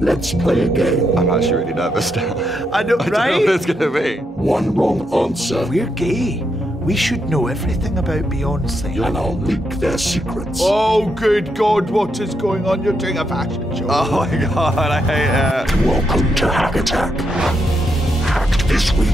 Let's play a game. I'm actually really nervous now. I know, I don't know right? what it's gonna be. One wrong answer, We're gay. We should know everything about Beyonce. and I'll leak their secrets. Oh, good God, what is going on? You're doing a fashion show. Oh my god, I hate it. Welcome to Hack Attack. Hacked this week,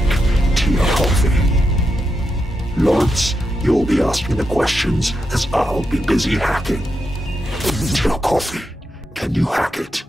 Tia Kofi. Lawrence, you'll be asking the questions as I'll be busy hacking. Tia Kofi, can you hack it?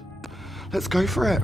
Let's go for it.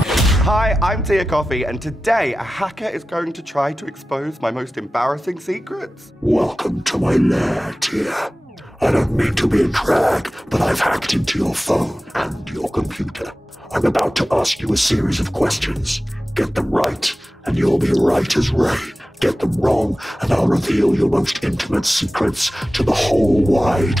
Hi, I'm Tia Kofi, and today a hacker is going to try to expose my most embarrassing secrets. Welcome to my lair, Tia. I don't mean to be a drag, but I've hacked into your phone and your computer. I'm about to ask you a series of questions. Get them right, and you'll be right as Ray. Get them wrong, and I'll reveal your most intimate secrets to the whole wide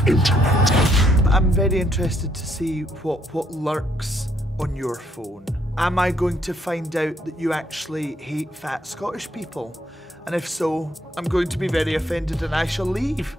internet. I'm very interested to see what, what lurks on your phone. Am I going to find out that you actually hate fat Scottish people? And if so, I'm going to be very offended and I shall leave.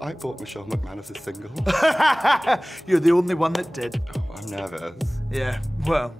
I bought Michelle McManus' a single. You're the only one that did. oh, I'm nervous. Yeah, well,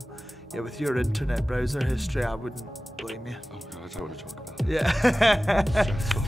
yeah, with your internet browser history, I wouldn't blame you. Oh god, I don't want to talk about it. Yeah.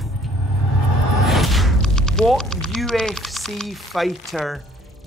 What UFC fighter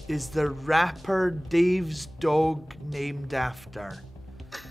is the rapper Dave's dog named after?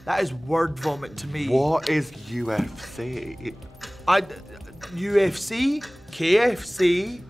That is word vomit to me. What is UFC? I, UFC, KFC.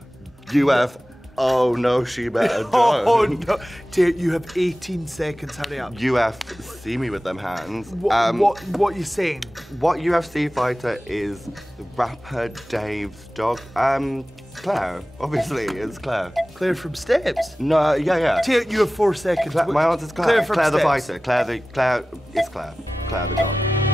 UF. Oh no, she better don't. Oh no! Dear, you have 18 seconds. Hurry up. UF, see me with them hands. What, Um, what, what you saying? What UFC fighter is the rapper Dave's dog? Um, Claire. Obviously, it's Claire. Claire from Steps. No, yeah, yeah. Dear, you have four seconds. Cla- my answer's Claire. Claire from Claire the Steps. fighter. Claire the Claire. It's Claire. Claire the dog.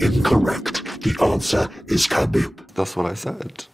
Incorrect. The answer is Khabib. That's what I said.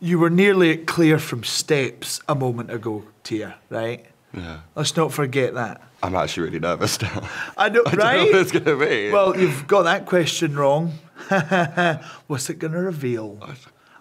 You were nearly at Claire from Steps a moment ago, Tia, right? Yeah. Let's not forget that. I'm actually really nervous now. I know, I don't right? know what it's gonna be. Well, you've got that question wrong. What's it going to reveal?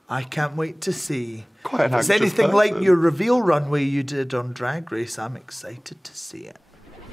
I can't wait to see. Quite an If it's anxious anything like your reveal runway you did on Drag Race, I'm excited to see it.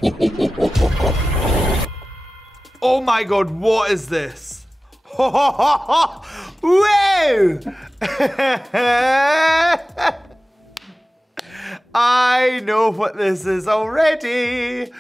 oh my god, what is this? Whoa! I know what this is already.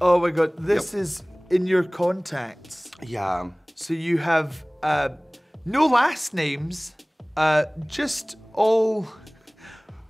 Oh my god, this Yep. is in your contacts. yeah. So you have uh, no last names, uh, just all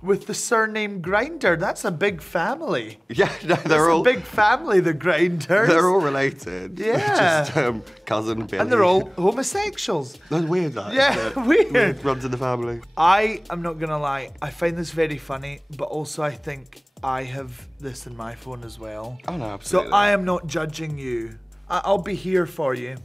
with the surname Grindr. That's a big family. Yeah, no, they're a all big family, the Grindrs. they're all related. Yeah. Just um, cousin Billy. and they're all homosexuals. That's weird. That Yeah, isn't weird. Runs in the family. I am not gonna lie, I find this very funny, but also I think I have this in my phone as well. Oh, no, absolutely. So. I am not judging you. I- I'll be here for you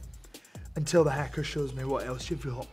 until the hacker shows me what else you've got.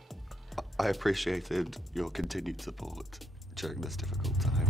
I appreciated your continued support during this difficult time.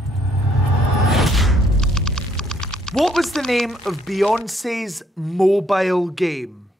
What was the name of Beyonce's mobile game?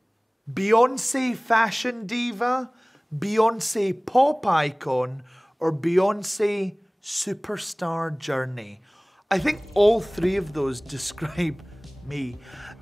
Beyonce Fashion Diva, Beyonce Pop Icon, or Beyonce Superstar Journey? I think all three of those describe me.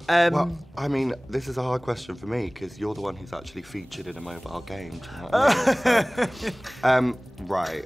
Um, Well, I mean, this is a hard question for me because you're the one who's actually featured in a mobile game. Do you know I mean? So, um, right.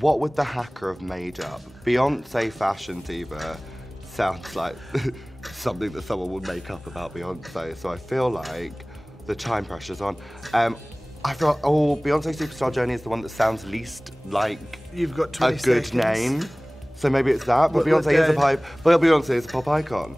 What would the hacker have made up? Beyonce fashion diva sounds like something that someone would make up about Beyonce. So I feel like the time pressure's on. Um, I thought, oh, Beyonce Superstar Journey is the one that sounds least like You've got a good seconds. name. So maybe it's that. But What- what Beyonce is a pipe. But Beyonce is a pop icon.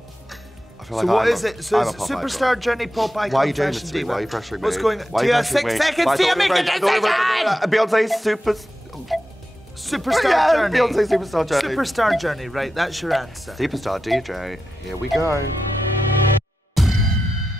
I feel so like what I'm is a- it? So I'm a it's pop Superstar icon. Journey Pop Icon Why are you doing Fashion this to me? Diva. Why are you pressuring What's me? going Why are you Tia, pressuring six me? seconds. Why Tia, don't make we- it 10 seconds. Uh, Beyonce super. Superstar yeah, Journey. Beyonce Superstar Journey. Superstar Journey, right? That's your answer. Superstar DJ. Here we go.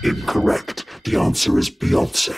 Incorrect. The answer is Beyonce,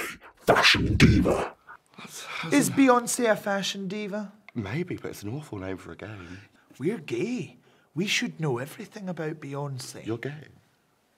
Fashion Diva. Is Beyonce a fashion diva? Maybe, but it's an awful name for a game. We're gay. We should know everything about Beyonce. You're gay.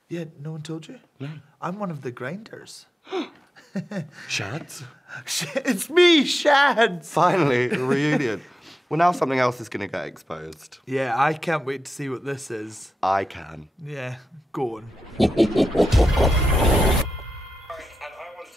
Yeah, no one told you? No. I'm one of the grinders. Shads. it's me, Shads. Finally, a reunion. Well, now something else is going to get exposed. Yeah, I can't wait to see what this is. I can. Yeah, go on.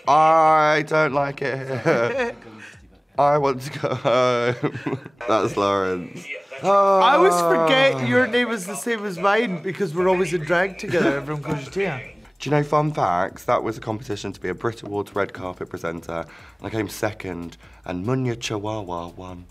I don't like it here. I want to go home. That's Lawrence. I always forget ah. your name is the same as mine because we're always in drag together. Everyone calls you Tia. Do you know fun facts? That was a competition to be a Brit Awards red carpet presenter, and I came second, and Munya Chihuahua won.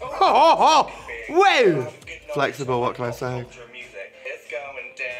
Oh, oh, oh! Wow! Flexible, what can I say?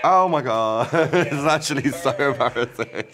Oh my god, it's actually so embarrassing.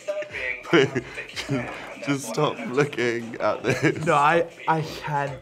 Just stop looking at this. No, I I can't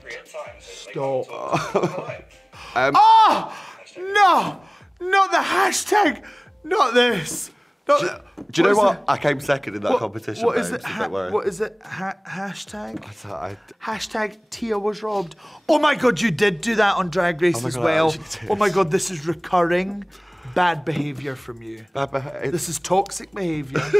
stop. Um, Oh no! Not the hashtag! Not this! Not the- Do you know what? it? I came second in that What- competition, What is babes, it? Ha- what is it? Ha- hashtag? So I- Hashtag Tia was robbed. Oh my god, you did do that on Drag Race Oh as God, well. Oh my god, this is recurring bad behaviour from you. Beha- This is toxic behaviour.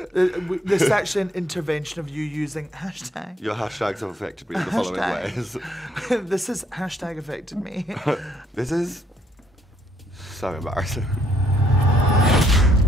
Uh, this is actually an intervention of you using hashtag. Your hashtags have affected me in the following ways. this is hashtag affected me. This is so embarrassing.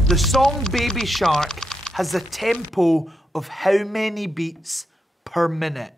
the song Baby Shark has a tempo of how many beats per minute?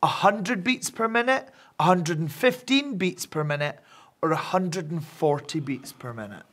100 beats per minute, 115 beats per minute, or 140 beats per minute?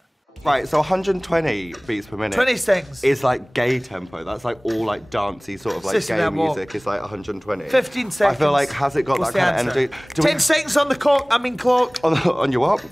Right, so 120 beats per minute. 20 seconds. Is like gay tempo. That's like all like dancey sort of like System gay music is like 120. 15 seconds. I feel like has it got What's that kind the of energy? Do 10 we, seconds on the clock, I mean clock. on, the- on your what?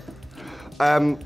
Um,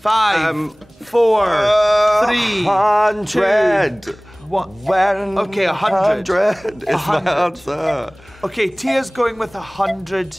Five, Um, four, uh, three, hundred. two, one. When Okay, a hundred. hundred is A my answer. Okay, Tia's going with 100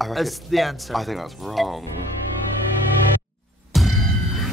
I, reckon, as the answer. I think that's wrong.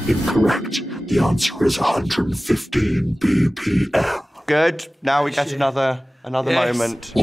Incorrect. The answer is 115 BPM. Good. Now we get another another Yes. moment.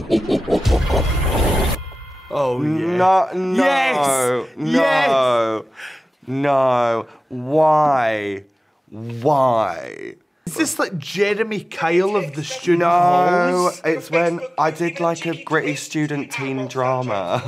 oh, yeah. No, no, Yes! no, no. Why? Why? Is this like Jeremy Kyle of the student No, halls? it's when I did like a gritty student teen drama.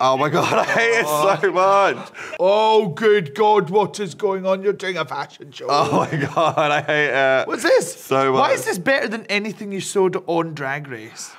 Oh my god, I hate it so much. Oh, good God, what is going on? You're doing a fashion show. Oh my god, I hate it. What's this? So Why is this better than anything you sewed on Drag Race?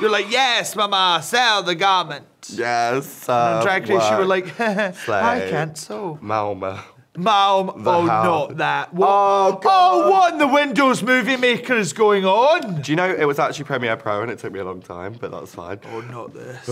You're like, yes, mama, sell the garment. Yes. On Uh, Drag Race, you were like, I can't sew. Malmo. Mom, The oh, house. not that. What, Oh, oh, what in the Windows Movie Maker is going on? Do you know it was actually Premiere Pro and it took me a long time, but that's fine. Oh, not this.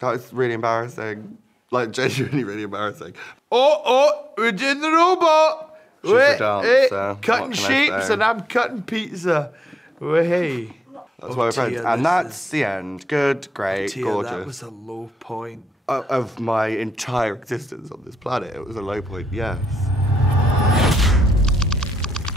That was really embarrassing. Like genuinely really embarrassing. Oh, oh, we're doing the robot. She's a dancer, eh, cutting shapes and I'm cutting pizza. Well, hey. That's Oh, why we're friends. And this that's the end. Good, great, Tia, gorgeous. that was a low point. O- of my entire existence on this planet. It was a low point, yes.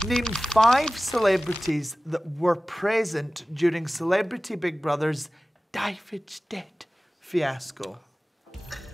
Name five celebrities that were present during Celebrity Big Brother's David's Dead fiasco.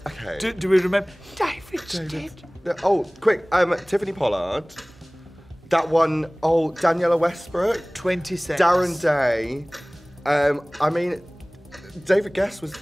Okay. Do, do we remember? David Dead. Yeah, Oh, quick. Um, Tiffany Pollard. That one, oh, Danniella Westbrook. 20 seconds. Darren Day. Um, I mean, David Gest was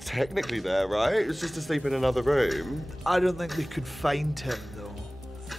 technically there, right? It was just asleep in another room. I don't think they could find him though.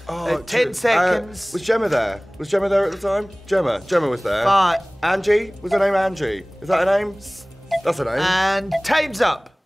Oh, Uh, 10 true. seconds. was Gemma there? Was Gemma there at the time? Gemma. Gemma was there. Five. Angie? Was her name Angie? Is that her name? That's her name. And time's up.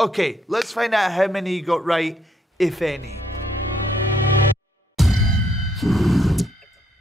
Okay, let's find out how many you got right, if any.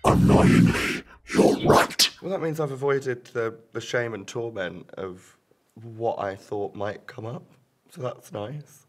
Annoyingly, you're right. well, that means I've avoided the, the shame and torment of what I thought might come up. So that's nice.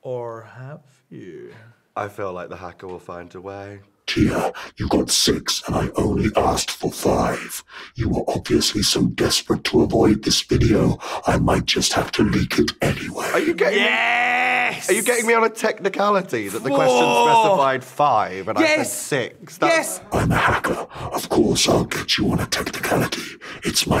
Or have you? I feel like the hacker will find a way. Tia, you got six and I only asked for five. You were obviously so desperate to avoid this video, I might just have to leak it anyway. Are you getting Yes! Are you getting me on a technicality that the question specified five and I said six? Yes! I'm a hacker. Of course I'll get you on a technicality. It's my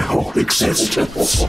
whole existence. Here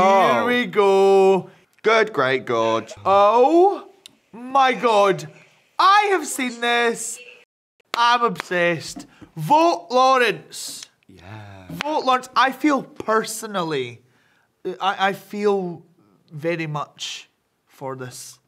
Oh. we go. Good, great, good. Oh my god. I have seen this. I'm obsessed. Vote Lawrence. Yeah. Vote Lawrence. I feel personally I, I feel very much for this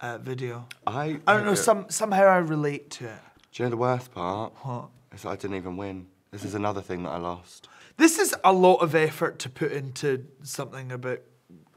uh, video. I, I don't know. Some somehow I relate to it. Do you know the worst part? What? Is that I didn't even win. This is another thing that I lost. This is a lot of effort to put into something about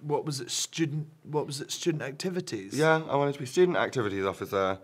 what was it student what was it student activities. Yeah, I wanted to be student activities officer.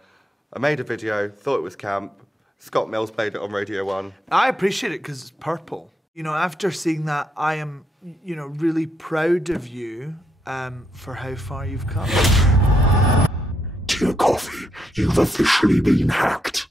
I made a video, thought it was camp. Scott Mills played it on Radio 1. I appreciate it because it's purple. You know, after seeing that, I am, you know, really proud of you um, for how far you've come. Dear Kofi, you've officially been hacked.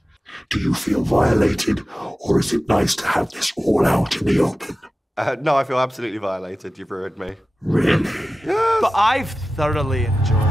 Do you feel violated, or is it nice to have this all out in the open? Uh, no, I feel absolutely violated. You've ruined me. Really? But I've thoroughly enjoyed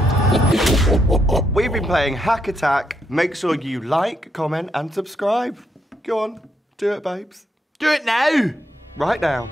it. We've been playing Hack Attack. Make sure you like, comment, and subscribe. Go on, do it, babes. Do it now! Right now.